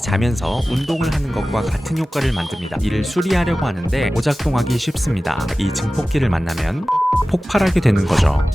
자면서 운동을 하는 것과 같은 효과를 만듭니다. 이를 수리하려고 하는데 오작동하기 쉽습니다. 이 증폭기를 만나면 폭발하게 되는 거죠.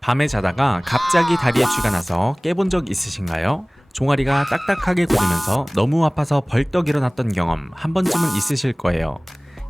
밤에 자다가 갑자기 다리에 쥐가 나서 깨본 적 있으신가요? 종아리가 딱딱하게 굳으면서 너무 아파서 벌떡 일어났던 경험 한 번쯤은 있으실 거예요.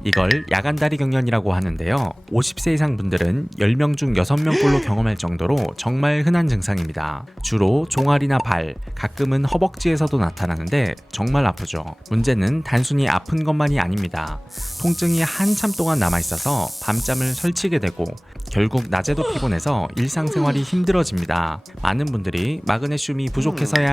이걸 야간다리 경련이라고 하는데요. 50세 이상 분들은 10명 중 6명꼴로 경험할 정도로 정말 흔한 증상입니다. 주로 종아리나 발, 가끔은 허벅지에서도 나타나는데 정말 아프죠. 문제는 단순히 아픈 것만이 아닙니다. 통증이 한참 동안 남아있어서 밤잠을 설치게 되고 결국 낮에도 피곤해서 일상생활이 힘들어집니다. 많은 분들이 마그네슘이 부족해서야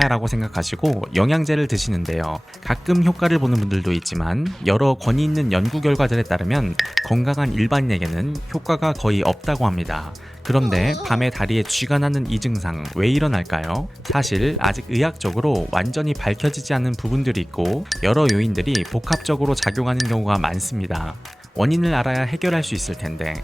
라고 생각하시고 영양제를 드시는데요. 가끔 효과를 보는 분들도 있지만 여러 권위 있는 연구 결과들에 따르면 건강한 일반인에게는 효과가 거의 없다고 합니다. 그런데 밤에 다리에 쥐가 나는 이 증상 왜 일어날까요? 사실 아직 의학적으로 완전히 밝혀지지 않은 부분들이 있고 여러 요인들이 복합적으로 작용하는 경우가 많습니다. 원인을 알아야 해결할 수 있을 텐데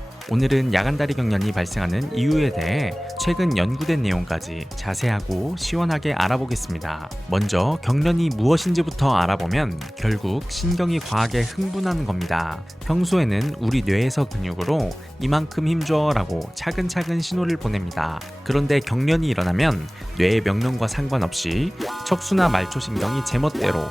오늘은 야간다리 경련이 발생하는 이유에 대해 최근 연구된 내용까지 자세하고 시원하게 알아보겠습니다. 먼저 경련이 무엇인지부터 알아보면 결국 신경이 과하게 흥분하는 겁니다. 평소에는 우리 뇌에서 근육으로 이만큼 힘줘 라고 차근차근 신호를 보냅니다. 그런데 경련이 일어나면 뇌의 명령과 상관없이 척수나 말초신경이 제멋대로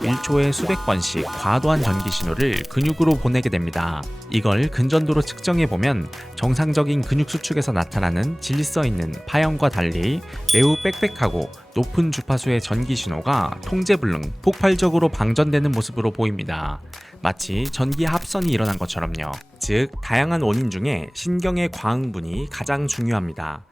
1초에 수백 번씩 과도한 전기 신호를 근육으로 보내게 됩니다. 이걸 근전도로 측정해 보면 정상적인 근육 수축에서 나타나는 질서 있는 파형과 달리 매우 빽빽하고 높은 주파수의 전기 신호가 통제불능, 폭발적으로 방전되는 모습으로 보입니다. 마치 전기 합선이 일어난 것처럼요. 즉, 다양한 원인 중에 신경의 과흥분이 가장 중요합니다.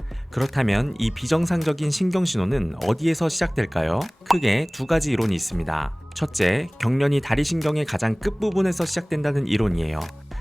그렇다면 이 비정상적인 신경 신호는 어디에서 시작될까요? 크게 두 가지 이론이 있습니다. 첫째, 경련이 다리 신경의 가장 끝부분에서 시작된다는 이론이에요.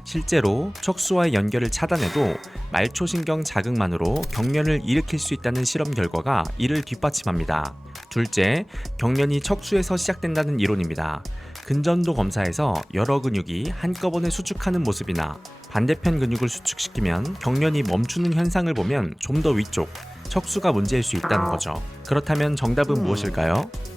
실제로 척수와의 연결을 차단해도 말초신경 자극만으로 경련을 일으킬 수 있다는 실험 결과가 이를 뒷받침합니다. 둘째, 경련이 척수에서 시작된다는 이론입니다. 근전도 검사에서 여러 근육이 한꺼번에 수축하는 모습이나 반대편 근육을 수축시키면 경련이 멈추는 현상을 보면 좀 더 위쪽, 척수가 문제일 수 있다는 거죠. 그렇다면 정답은 무엇일까요?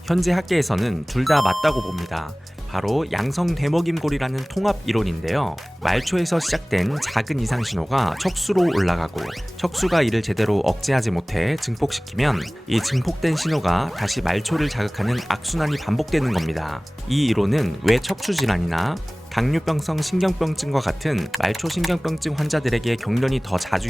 현재 학계에서는 둘 다 맞다고 봅니다. 바로 양성 대먹임골이라는 통합 이론인데요. 말초에서 시작된 작은 이상 신호가 척수로 올라가고 척수가 이를 제대로 억제하지 못해 증폭시키면 이 증폭된 신호가 다시 말초를 자극하는 악순환이 반복되는 겁니다. 이 이론은 왜 척수 질환이나 당뇨병성 신경병증과 같은 말초신경병증 환자들에게 경련이 더 자주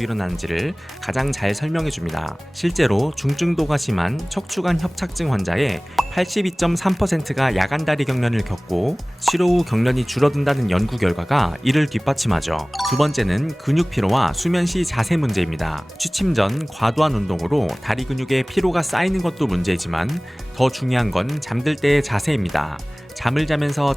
일어나는지를 가장 잘 설명해 줍니다. 실제로 중증도가 심한 척추관 협착증 환자의 82.3%가 야간다리 경련을 겪고 치료 후 경련이 줄어든다는 연구 결과가 이를 뒷받침하죠. 두 번째는 근육 피로와 수면 시 자세 문제입니다. 취침 전 과도한 운동으로 다리 근육에 피로가 쌓이는 것도 문제지만 더 중요한 건 잠들 때의 자세입니다. 잠을 자면서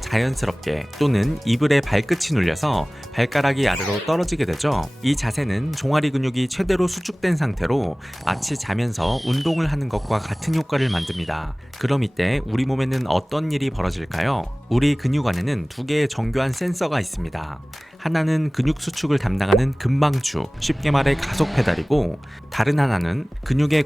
자연스럽게 또는 이불에 발끝이 눌려서 발가락이 아래로 떨어지게 되죠. 이 자세는 종아리 근육이 최대로 수축된 상태로 마치 자면서 운동을 하는 것과 같은 효과를 만듭니다. 그럼 이때 우리 몸에는 어떤 일이 벌어질까요? 우리 근육 안에는 두 개의 정교한 센서가 있습니다. 하나는 근육 수축을 담당하는 근방추, 쉽게 말해 가속 페달이고 다른 하나는 근육의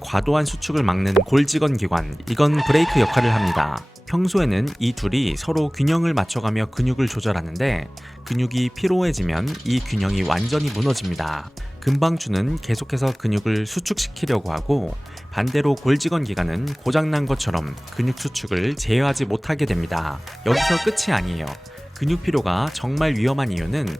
과도한 수축을 막는 골직원 기관, 이건 브레이크 역할을 합니다. 평소에는 이 둘이 서로 균형을 맞춰가며 근육을 조절하는데 근육이 피로해지면 이 균형이 완전히 무너집니다. 금방추는 계속해서 근육을 수축시키려고 하고 반대로 골직원 기관은 고장난 것처럼 근육 수축을 제어하지 못하게 됩니다. 여기서 끝이 아니에요. 근육 피로가 정말 위험한 이유는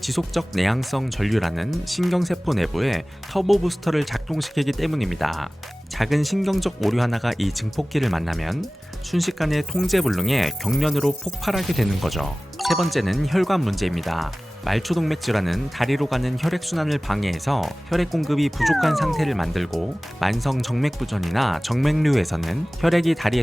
지속적 내향성 전류라는 신경세포 내부에 터보 부스터를 작동시키기 때문입니다. 작은 신경적 오류 하나가 이 증폭기를 만나면 순식간에 통제불능에 경련으로 폭발하게 되는 거죠. 세 번째는 혈관 문제입니다. 말초동맥 질환은 다리로 가는 혈액순환을 방해해서 혈액 공급이 부족한 상태를 만들고 만성 정맥부전이나 정맥류에서는 혈액이 다리에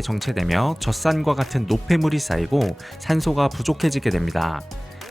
정체되며 젖산과 같은 노폐물이 쌓이고 산소가 부족해지게 됩니다.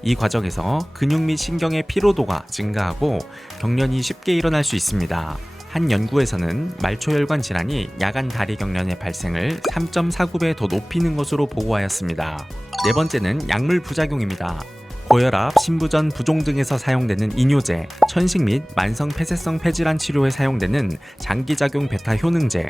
이 과정에서 근육 및 신경의 피로도가 증가하고 경련이 쉽게 일어날 수 있습니다. 한 연구에서는 말초혈관 질환이 야간 다리 경련의 발생을 3.49배 더 높이는 것으로 보고하였습니다. 네 번째는 약물 부작용입니다. 고혈압, 신부전, 부종 등에서 사용되는 이뇨제, 천식 및 만성 폐쇄성 폐질환 치료에 사용되는 장기작용 베타 효능제,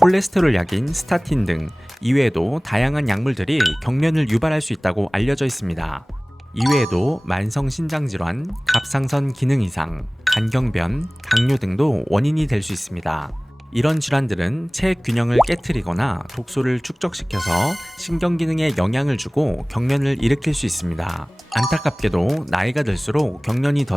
콜레스테롤 약인 스타틴 등 이외에도 다양한 약물들이 경련을 유발할 수 있다고 알려져 있습니다. 이외에도 만성 신장 질환, 갑상선 기능 이상, 간경변, 당뇨 등도 원인이 될 수 있습니다. 이런 질환들은 체액 균형을 깨트리거나 독소를 축적시켜서 신경 기능에 영향을 주고 경련을 일으킬 수 있습니다. 안타깝게도 나이가 들수록 경련이 더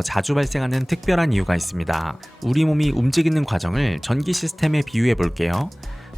자주 발생하는 특별한 이유가 있습니다. 우리 몸이 움직이는 과정을 전기 시스템에 비유해 볼게요.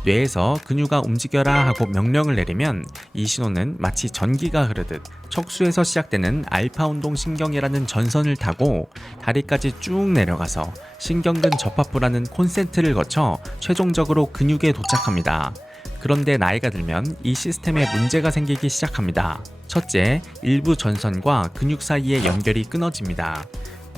뇌에서 근육아 움직여라 하고 명령을 내리면 이 신호는 마치 전기가 흐르듯 척수에서 시작되는 알파 운동 신경이라는 전선을 타고 다리까지 쭉 내려가서 신경근 접합부라는 콘센트를 거쳐 최종적으로 근육에 도착합니다. 그런데 나이가 들면 이 시스템에 문제가 생기기 시작합니다. 첫째, 일부 전선과 근육 사이의 연결이 끊어집니다.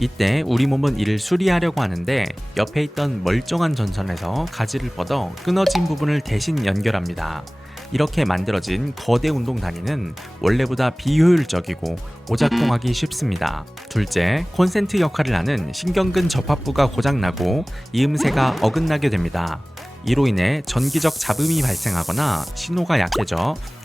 이때 우리 몸은 이를 수리하려고 하는데 옆에 있던 멀쩡한 전선에서 가지를 뻗어 끊어진 부분을 대신 연결합니다. 이렇게 만들어진 거대 운동 단위는 원래보다 비효율적이고 오작동하기 쉽습니다. 둘째, 콘센트 역할을 하는 신경근 접합부가 고장나고 이음새가 어긋나게 됩니다. 이로 인해 전기적 잡음이 발생하거나 신호가 약해져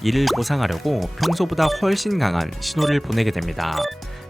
이를 보상하려고 평소보다 훨씬 강한 신호를 보내게 됩니다.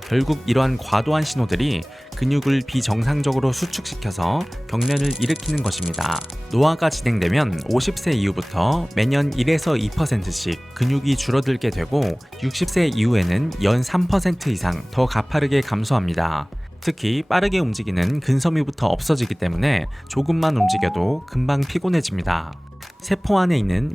결국 이러한 과도한 신호들이 근육을 비정상적으로 수축시켜서 경련을 일으키는 것입니다. 노화가 진행되면 50세 이후부터 매년 1에서 2%씩 근육이 줄어들게 되고 60세 이후에는 연 3% 이상 더 가파르게 감소합니다. 특히 빠르게 움직이는 근섬유부터 없어지기 때문에 조금만 움직여도 금방 피곤해집니다. 세포 안에 있는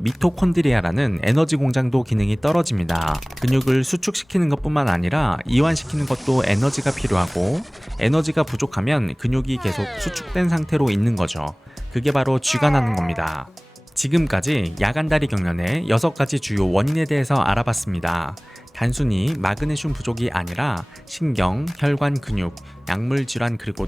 미토콘드리아라는 에너지 공장도 기능이 떨어집니다. 근육을 수축시키는 것뿐만 아니라 이완시키는 것도 에너지가 필요하고 에너지가 부족하면 근육이 계속 수축된 상태로 있는 거죠. 그게 바로 쥐가 나는 겁니다. 지금까지 야간다리 경련의 6가지 주요 원인에 대해서 알아봤습니다. 단순히 마그네슘 부족이 아니라 신경, 혈관, 근육, 약물 질환 그리고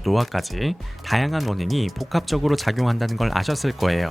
노화까지 다양한 원인이 복합적으로 작용한다는 걸 아셨을 거예요.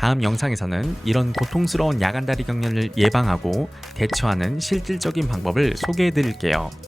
다음 영상에서는 이런 고통스러운 야간다리 경련을 예방하고 대처하는 실질적인 방법을 소개해 드릴게요.